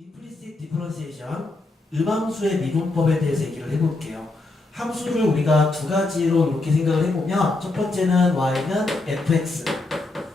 implicit differentiation 음함수의 미분법에 대해서 얘기를 해볼게요. 함수를 우리가 두 가지로 이렇게 생각을 해보면 첫 번째는 y는 fx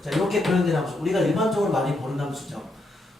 자 이렇게 표현된 함수 우리가 일반적으로 많이 보는 함수죠.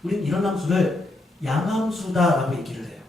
우린 이런 함수를 양함수다 라고 얘기를 해요.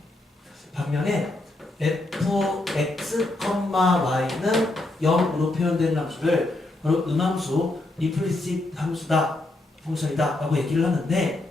반면에 fx, y는 0으로 표현되는 함수를 바로 음함수 implicit 함수다 펑션이다 라고 얘기를 하는데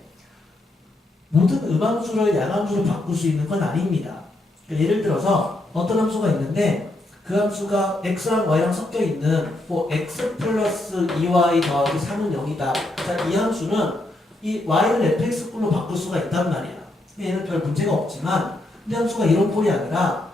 모든 음함수를 양함수로 바꿀 수 있는 건 아닙니다. 그러니까 예를 들어서 어떤 함수가 있는데 그 함수가 x랑 y랑 섞여 있는 뭐 x 플러스 2y 더하기 3은 0이다. 자, 이 함수는 이 y를 fx꼴로 바꿀 수가 있단 말이야. 얘는 별 문제가 없지만 근데 함수가 이런 꼴이 아니라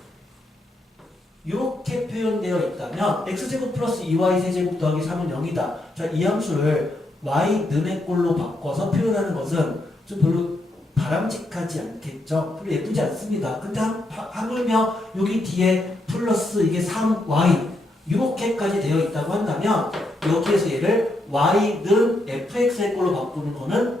이렇게 표현되어 있다면 x제곱 플러스 2y 세제곱 더하기 3은 0이다. 자, 이 함수를 y 는의 꼴로 바꿔서 표현하는 것은 좀 별로 바람직하지 않겠죠? 별로 예쁘지 않습니다. 근데 한, 하- 하물며 여기 뒤에 플러스 이게 3y 이렇게까지 되어 있다고 한다면 여기에서 얘를 y는 fx의 꼴로 바꾸는 거는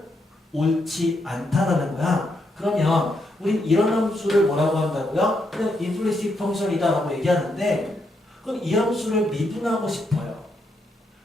옳지 않다라는 거야. 그러면 우린 이런 함수를 뭐라고 한다고요? 그냥 implicit 펑션이다라고 얘기하는데 그럼 이 함수를 미분하고 싶어요.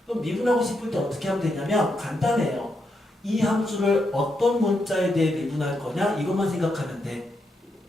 그럼 미분하고 싶을 때 어떻게 하면 되냐면 간단해요. 이 함수를 어떤 문자에 대해 미분할 거냐 이것만 생각하면 돼.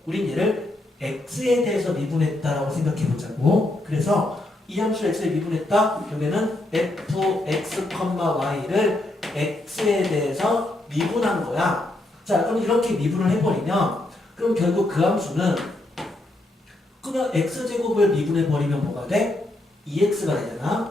우린 얘를 x에 대해서 미분했다라고 생각해 보자고. 그래서 이 함수를 x에 미분했다. 여기는 fx, y를 x에 대해서 미분한 거야. 자, 그럼 이렇게 미분을 해버리면 그럼 결국 그 함수는 그냥 x제곱을 미분해 버리면 뭐가 돼? 2x가 되잖아.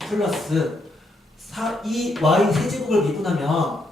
플러스 4, 2y 세제곱을 미분하면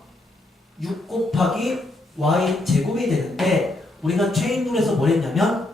6 곱하기 y 제곱이 되는데 우리가 체인룰에서 뭘 했냐면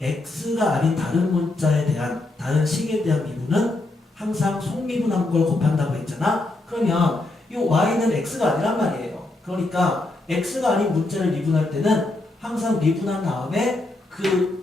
x가 아닌 다른 문자에 대한 다른 식에 대한 미분은 항상 속미분한 걸 곱한다고 했잖아. 그러면 이 y는 x가 아니란 말이에요. 그러니까 x가 아닌 문자를 미분할 때는 항상 미분한 다음에 그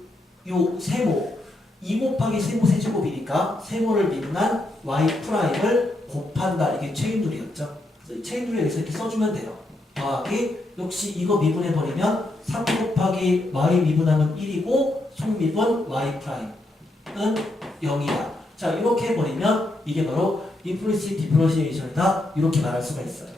요 세모 2 곱하기 세모 세제곱이니까 세모를 미분한 y 프라임을 곱한다. 이게 체인룰이었죠. 체인룰에 여기서 이렇게 써주면 돼요. 더하기 역시 이거 미분해버리면 3 곱하기 y 미분하면 1이고 속미분 y 프라임은 0이다. 자 이렇게 해버리면 이게 바로 implicit differentiation이다. 이렇게 말할 수가 있어요.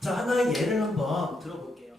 자 하나의 예를 한번 들어볼게요.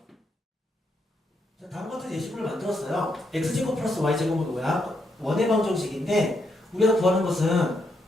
자, 다음 같은 예시문을 만들었어요. x제곱 플러스 y제곱은 뭐야? 원의 방정식인데 우리가 구하는 것은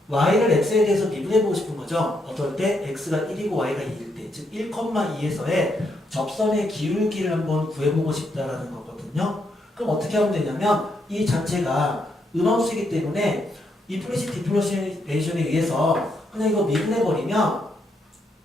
y를 x에 대해서 미분해보고 싶은 거죠. 어떨 때 x가 1이고 y가 2일 때, 즉 1,2에서의 접선의 기울기를 한번 구해보고 싶다라는 거거든요. 그럼 어떻게 하면 되냐면 이 자체가 음함수이기 때문에 implicit differentiation에 의해서 그냥 이거 미분해버리면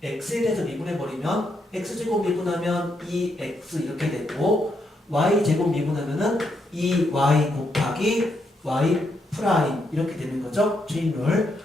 x에 대해서 미분해버리면 x제곱 미분하면 2x 이렇게 되고 y제곱 미분하면은 2y 곱하기 y 프라임 이렇게 되는 거죠. 체인룰.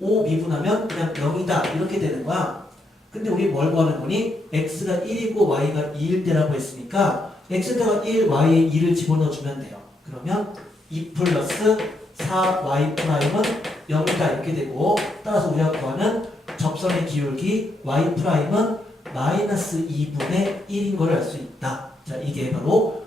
5 미분하면 그냥 0이다 이렇게 되는 거야. 근데 우리 뭘 구하는 거니? x가 1이고 y가 2일 때라고 했으니까 x에다가 1, y에 2를 집어넣어 주면 돼요. 그러면 2 플러스 4y 프라임은 0이다 이렇게 되고 따라서 우리가 구하는 접선의 기울기 y 프라임은 마이너스 2분의 1인 걸 알 수 있다. 자, 이게 바로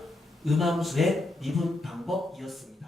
음함수의 미분 방법이었습니다.